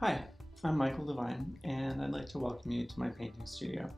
Hi, I'm Michael Divine, and I'd like to welcome you to my painting studio.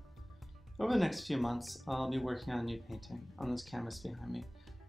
Over the next few months, I'll be working on a new painting on this canvas behind me,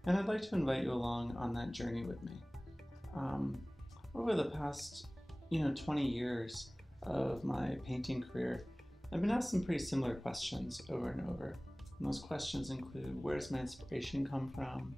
and I'd like to invite you along on that journey with me. Um, over the past, you know, 20 years of my painting career, I've been asked some pretty similar questions over and over. And those questions include, where does my inspiration come from?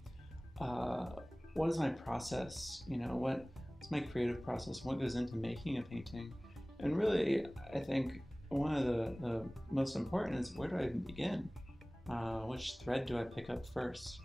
Uh, what is my process? You know, what it's my creative process, what goes into making a painting. And really, I think one of the, the most important is where do I even begin? Uh, which thread do I pick up first?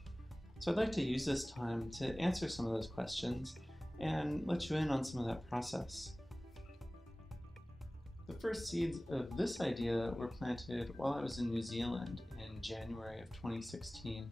So I'd like to use this time to answer some of those questions and let you in on some of that process. The first seeds of this idea were planted while I was in New Zealand in January of 2016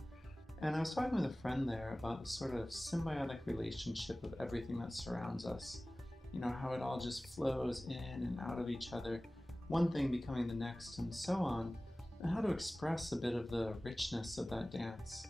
and I was talking with a friend there about the sort of symbiotic relationship of everything that surrounds us. You know, how it all just flows in and out of each other, one thing becoming the next, and so on, and how to express a bit of the richness of that dance.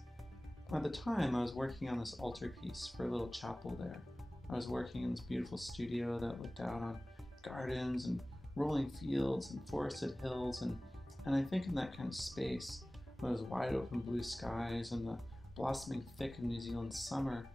At the time, I was working on this altarpiece for a little chapel there. I was working in this beautiful studio that looked out on gardens and rolling fields and forested hills, and, and I think in that kind of space, those wide open blue skies and the blossoming thick of New Zealand summer,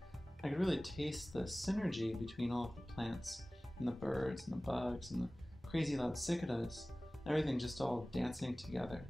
I could really taste the synergy between all of the plants and the birds and the bugs and the crazy loud cicadas, everything just all dancing together.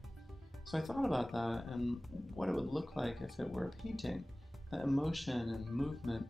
So I thought about that and what it would look like if it were a painting. That emotion and movement,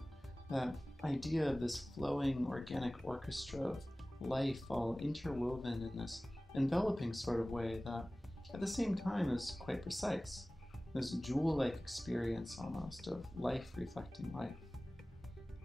that idea of this flowing organic orchestra of life all interwoven in this enveloping sort of way that at the same time is quite precise. This jewel-like experience almost of life reflecting life.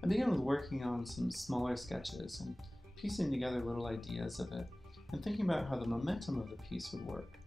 I began with working on some smaller sketches and piecing together little ideas of it and thinking about how the momentum of the piece would work.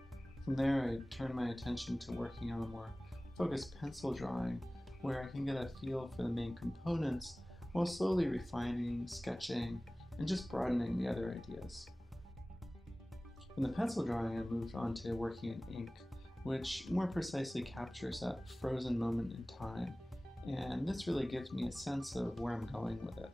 From there, I turned my attention to working on a more focused pencil drawing where I can get a feel for the main components while slowly refining, sketching, and just broadening the other ideas. From the pencil drawing, I moved on to working in ink, which more precisely captures that frozen moment in time, and this really gives me a sense of where I'm going with it.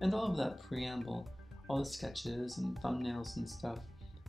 And all of that preamble, all the sketches and thumbnails and stuff,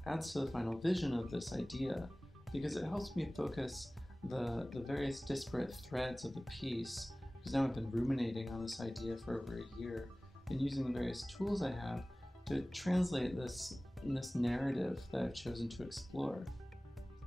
adds to the final vision of this idea because it helps me focus the, the various disparate threads of the piece because now I've been ruminating on this idea for over a year and using the various tools I have to translate this this narrative that I've chosen to explore.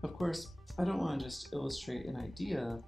Of course, I don't want to just illustrate an idea,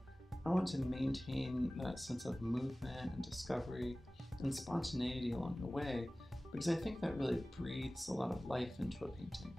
I want to maintain that sense of movement and discovery and spontaneity along the way because I think that really breathes a lot of life into a painting.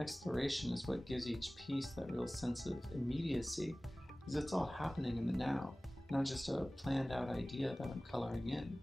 Exploration is what gives each piece that real sense of immediacy because it's all happening in the now, not just a planned out idea that I'm coloring in.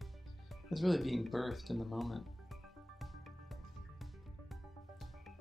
It's really being birthed in the moment.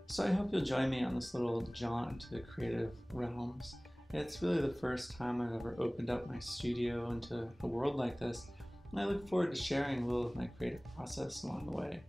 So I hope you'll join me on this little jaunt into the creative realms. It's really the first time I've ever opened up my studio into a world like this, and I look forward to sharing a little of my creative process along the way.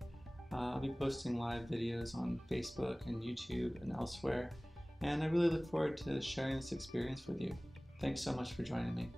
Uh, I'll be posting live videos on Facebook and YouTube and elsewhere, and I really look forward to sharing this experience with you. Thanks so much for joining me.